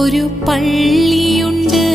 ഒരു പള്ളിയുണ്ട്.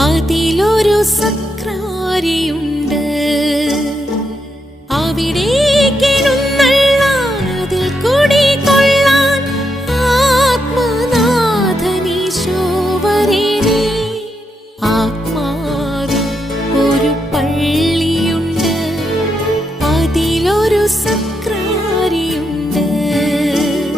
അതിലൊരു സക്രാരിയുണ്ട്. അവിടേക്ക്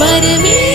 வருவே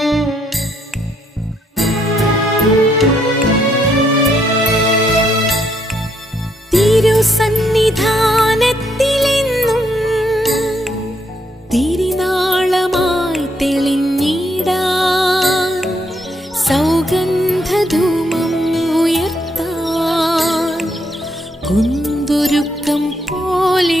കുന്തുരുക്കം പോലെ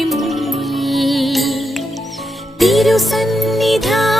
തിരുസന്നിധാ